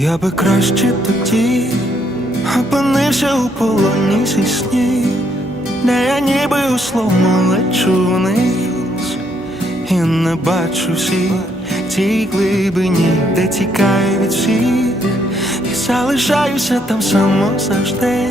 Я би краще тоді опинився у полоні зі снів, де я ніби у словно лечу вниз і не бачу всіх тій глибині, де тікаю від всіх, і залишаюся там само завжди.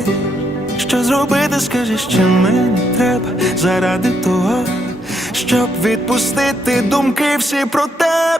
Що зробити, скажи, що мені треба заради того, щоб відпустити думки всі про тебе.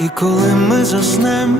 І коли ми заснем.